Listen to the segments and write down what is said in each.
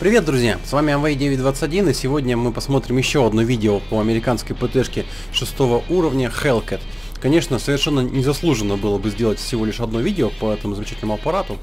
Привет, друзья! С вами Amway921 и сегодня мы посмотрим еще одно видео по американской ПТшке шестого уровня Hellcat. Конечно, совершенно незаслуженно было бы сделать всего лишь одно видео по этому замечательному аппарату.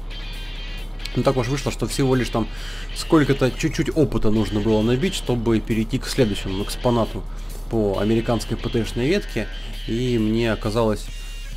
Но так уж вышло, что всего лишь там сколько-то чуть-чуть опыта нужно было набить, чтобы перейти к следующему экспонату по американской ПТшной ветке. И мне оказалось,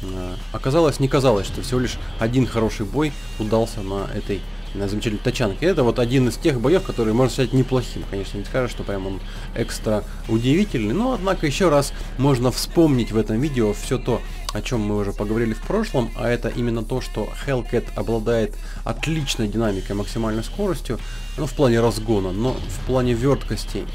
э, оказалось, не казалось, что всего лишь один хороший бой удался на этой на замечательной тачанке. Это вот один из тех боев, которые можно считать неплохим. Конечно, не скажешь, что прям он экстра удивительный, но однако еще раз можно вспомнить в этом видео все то, о чем мы уже поговорили в прошлом, а это именно то, что Hellcat обладает отличной динамикой, максимальной скоростью, ну, в плане разгона, но в плане верткости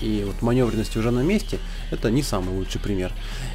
и вот маневренности уже на месте, это не самый лучший пример.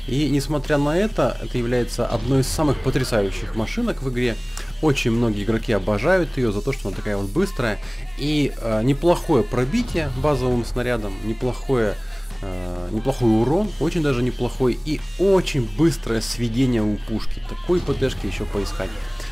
И несмотря на это, это является одной из самых потрясающих машинок в игре. Очень многие игроки обожают ее за то, что она такая вот быстрая. И э, неплохое пробитие базовым снарядом, неплохое э, неплохой урон, очень даже неплохой и очень быстрое сведение у пушки. Такой ПТшки еще поискать.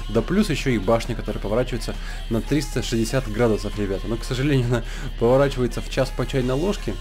Да плюс еще и башня, которая поворачивается на 360 градусов, ребята. Но, к сожалению, она поворачивается в час по чайной ложке.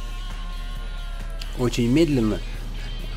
Очень медленно.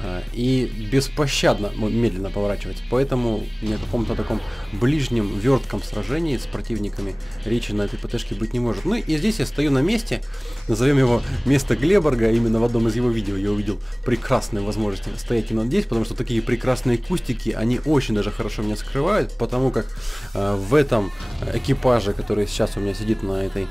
А, и беспощадно медленно поворачивается. Поэтому ни о каком-то таком ближнем, вертком сражении с противниками речи на этой ПТшке быть не может. Ну и здесь я стою на месте, назовем его место Глеборга, именно в одном из его видео я увидел прекрасные возможности стоять именно здесь, потому что такие прекрасные кустики, они очень даже хорошо меня скрывают, потому как э, в этом экипаже, который сейчас у меня сидит на этой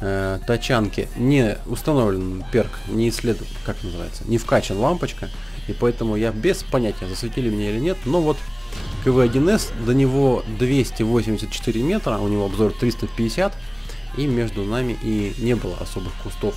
э, тачанке, не установлен перк, не исследован, как называется, не вкачан лампочка, и поэтому я без понятия, засветили меня или нет. Но вот КВ-1С, до него 284 метра, у него обзор 350. И между нами и не было особых кустов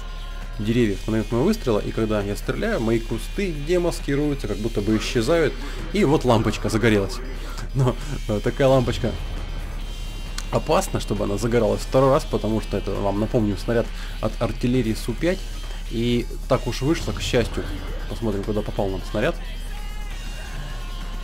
деревьев на момент моего выстрела. И когда я стреляю, мои кусты демаскируются, как будто бы исчезают. И вот лампочка загорелась. Но э, такая лампочка опасна, чтобы она загоралась второй раз, потому что это, вам напомню, снаряд от артиллерии Су-5. И так уж вышло, к счастью, Посмотрим, куда попал нам снаряд.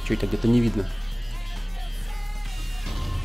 Что это где-то не видно.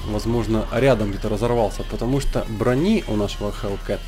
Возможно, рядом где-то разорвался, потому что брони у нашего Hellcat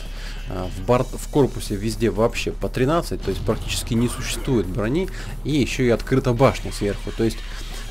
а, в, борт, в корпусе везде вообще по 13, то есть практически не существует брони, и еще и открыта башня сверху. То есть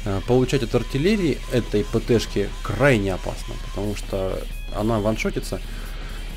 а, получать от артиллерии этой ПТшки крайне опасно, потому что она ваншотится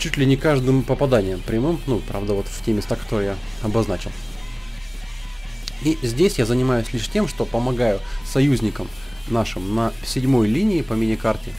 чуть ли не каждым попаданием прямым, ну, правда, вот в те места, которые я обозначил. И здесь я занимаюсь лишь тем, что помогаю союзникам нашим на седьмой линии по мини-карте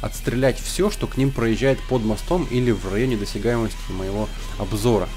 отстрелять все, что к ним проезжает под мостом или в районе досягаемости моего обзора.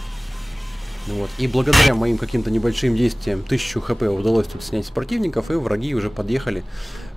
Вот. И благодаря моим каким-то небольшим действиям 1000 хп удалось тут снять с противников, и враги уже подъехали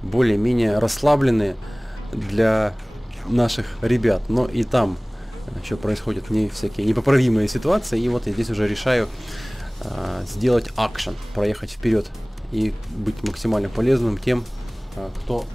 более-менее расслабленные для наших ребят. Но и там еще происходят не всякие непоправимые ситуации, и вот я здесь уже решаю э, сделать акшен, проехать вперед и быть максимально полезным тем, э, кто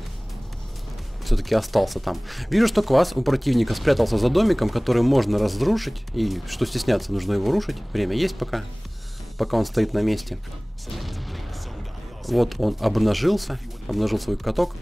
все-таки остался там. Вижу, что квас у противника спрятался за домиком, который можно разрушить. И что стесняться, нужно его рушить. Время есть пока, пока он стоит на месте. Вот он обнажился, обнажил свой каток.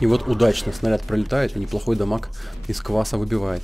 И вот удачно снаряд пролетает и неплохой дамаг из кваса выбивает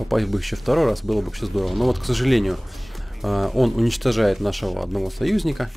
попасть бы еще второй раз, было бы вообще здорово. Но вот, к сожалению, а, он уничтожает нашего одного союзника.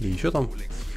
И еще там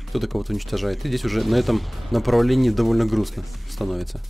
кто-то кого-то уничтожает. И здесь уже на этом направлении довольно грустно становится.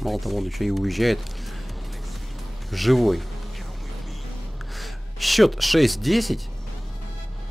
Мало того, он еще и уезжает живой. Счет 6-10.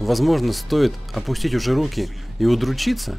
Возможно, стоит опустить уже руки и удручиться.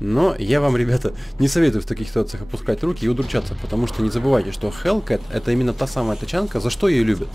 Но я вам, ребята, не советую в таких ситуациях опускать руки и удручаться, потому что не забывайте, что Hellcat это именно та самая тачанка, за что ее любят.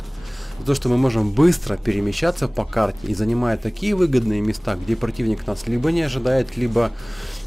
За то, что мы можем быстро перемещаться по карте и занимая такие выгодные места, где противник нас либо не ожидает, либо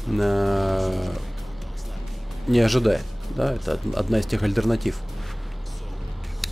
э, не ожидает. Да, это одна из тех альтернатив.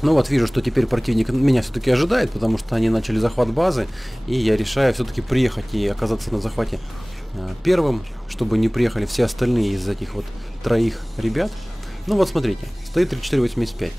Ну вот вижу, что теперь противник меня все-таки ожидает, потому что они начали захват базы, и я решаю все-таки приехать и оказаться на захвате первым, чтобы не приехали все остальные из этих вот троих ребят. Ну вот смотрите, стоит 3485.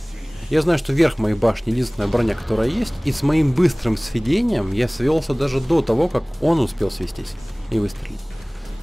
Я знаю, что верх моей башни единственная броня, которая есть, и с моим быстрым сведением я свелся даже до того, как он успел свестись и выстрелить.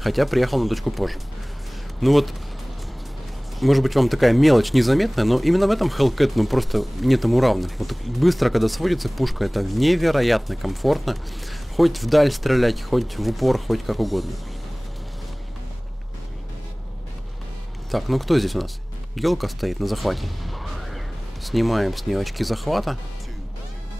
Хотя приехал на точку позже. Ну вот, может быть, вам такая мелочь незаметная, но именно в этом Hellcat, ну, просто нет ему равных. Вот быстро, когда сводится пушка, это невероятно комфортно. Хоть вдаль стрелять, хоть в упор, хоть как угодно. Так, ну кто здесь у нас? Елка стоит на захвате. Снимаем с нее очки захвата.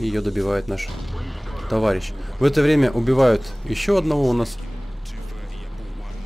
Ее добивает наш товарищ. В это время убивают еще одного у нас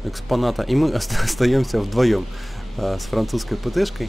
экспоната, и мы остаемся вдвоем э, с французской ПТшкой.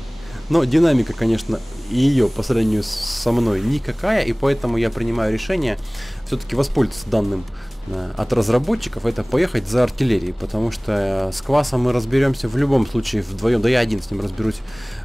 Но динамика, конечно, ее по сравнению со мной никакая, и поэтому я принимаю решение все-таки воспользоваться данным э, от разработчиков, это поехать за артиллерией, потому что с квасом мы разберемся в любом случае вдвоем, да я один с ним разберусь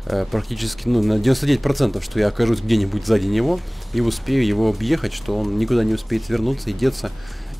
э, практически ну, на 99%, что я окажусь где-нибудь сзади него и успею его объехать, что он никуда не успеет вернуться и деться,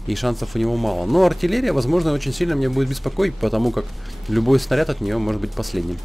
и шансов у него мало. Но артиллерия, возможно, очень сильно меня будет беспокоить, потому как любой снаряд от нее может быть последним.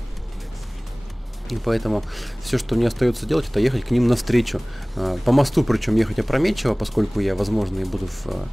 И поэтому все, что мне остается делать, это ехать к ним навстречу. А, по мосту, причем ехать опрометчиво, поскольку я, возможно, и буду в, а,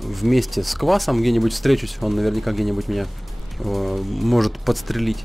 вместе с Квасом где-нибудь встречусь. Он наверняка где-нибудь меня а, может подстрелить.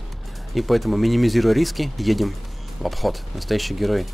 И поэтому, минимизируя риски, едем в обход. Настоящие герои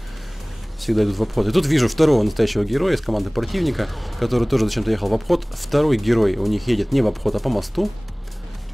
всегда идут в обход. И тут вижу второго настоящего героя из команды противника, который тоже зачем-то ехал в обход. Второй герой у них едет не в обход, а по мосту.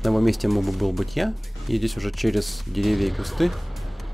На его месте мог бы был быть я. И здесь уже через деревья и кусты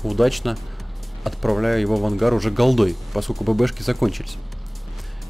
удачно отправляю его в ангар уже голдой, поскольку ББшки закончились.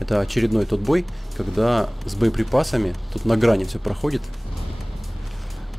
Это очередной тот бой, когда с боеприпасами, тут на грани все проходит.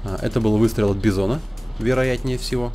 А, это был выстрел от Бизона, вероятнее всего.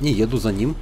И еду за ним.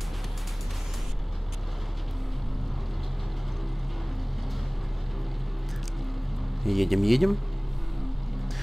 Едем, едем.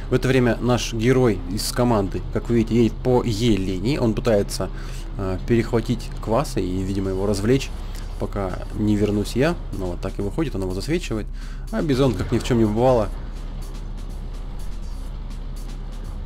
В это время наш герой из команды, как вы видите, едет по Е-линии. Он пытается э, перехватить кваса и, видимо, его развлечь, пока не вернусь я. Но вот так и выходит, он его засвечивает. А Бизон, как ни в чем не бывало,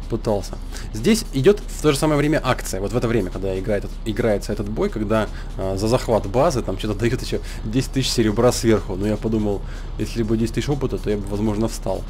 пытался. Здесь идет в то же самое время акция. Вот в это время, когда играет, играется этот бой, когда э, за захват базы там что-то дают еще 10 тысяч серебра сверху. Но я подумал, если бы 10 тысяч опыта, то я бы, возможно, встал.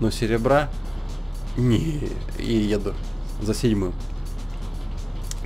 Но серебра не, и еду за седьмым.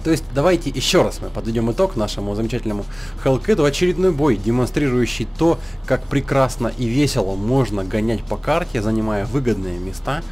То есть давайте еще раз мы подведем итог нашему замечательному Hellcat. Очередной бой, демонстрирующий то, как прекрасно и весело можно гонять по карте, занимая выгодные места,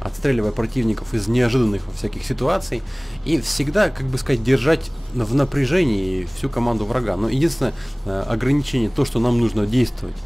отстреливая противников из неожиданных всяких ситуаций. И всегда, как бы сказать, держать в напряжении всю команду врага. Но единственное э, ограничение, то, что нам нужно действовать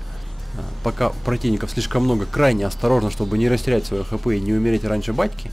пока противников слишком много, крайне осторожно, чтобы не растерять свое хп и не умереть раньше батьки.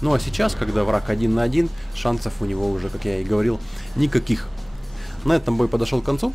Ну а сейчас, когда враг один на один, шансов у него уже, как я и говорил, никаких. На этом бой подошел к концу.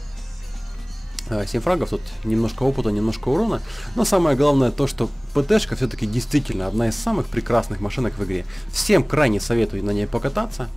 7 фрагов, тут немножко опыта, немножко урона. Но самое главное то, что ПТшка все-таки действительно одна из самых прекрасных машинок в игре. Всем крайне советую на ней покататься.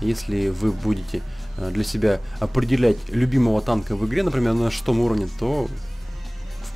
Если вы будете э, для себя определять любимого танка в игре, например, на шестом уровне, то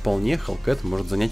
вполне Hellcat может занять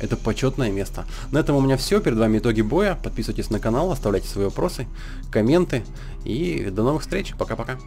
это почетное место. На этом у меня все. Перед вами итоги боя. Подписывайтесь на канал, оставляйте свои вопросы, комменты. И до новых встреч. Пока-пока.